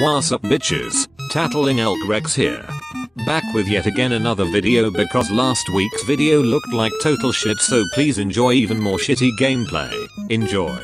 What's up bitches? Tattling Elk Rex here. Back with yet again another video because last week's video looked like total shit so please enjoy even more shitty gameplay. Enjoy.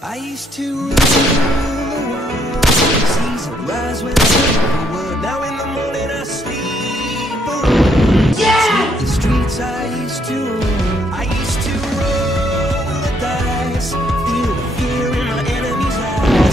I used to rule the world, seas rise when I would. Now in the morning I sleep alone. Yeah! The streets I used to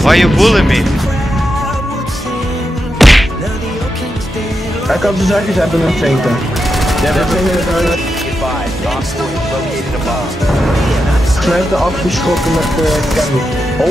Why you bullying me? Hij kan zijn zakjes hebben met veten. Ja, dat vind ik Snijdt afgeschoten met de candy. Oh.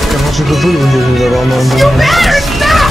Ik heb wel zo'n gevoel dat jullie er allemaal aan doen.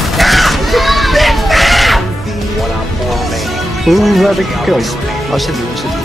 Hoe werd ik gekillt? Waar zit hij? Waar zit hij?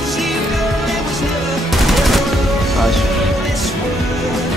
Nice.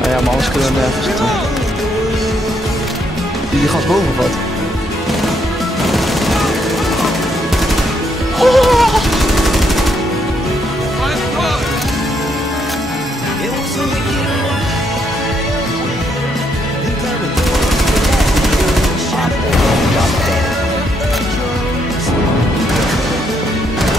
Nou ja, maar anders kunnen we nergens zitten. Die, gast boven wat?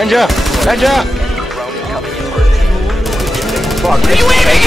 Ninja! Ninja! Fuck. Are you aiming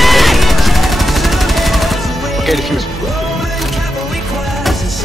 Okay, defuse.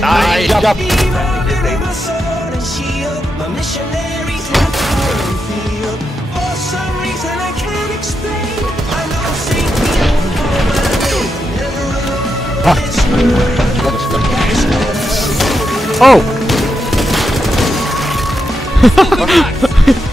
Nice job! My sword and shield, my missionaries have the field. For some reason I can't explain. I know Saint Oh!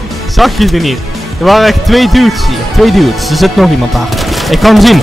Zag je ze niet? Er waren echt twee dudes hier. Twee dudes. Er zit nog iemand daar. Ik kan hem zien.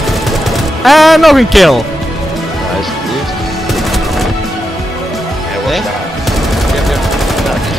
En nog een kill. Nice.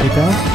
Kijk daar.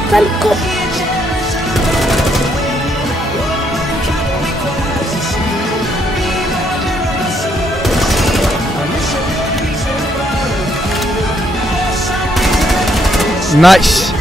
Nice. Was?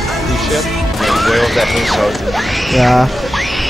Ja.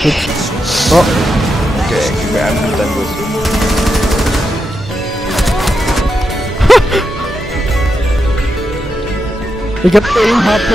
Goed. Oh. Okay, ik ben hem dan goed. Ik heb 1 HP.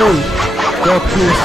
Ja, please.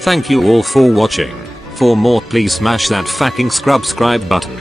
Thank you all for watching. For more please smash that fucking subscribe button.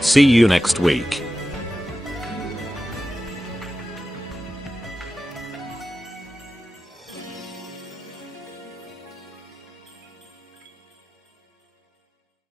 See you next week.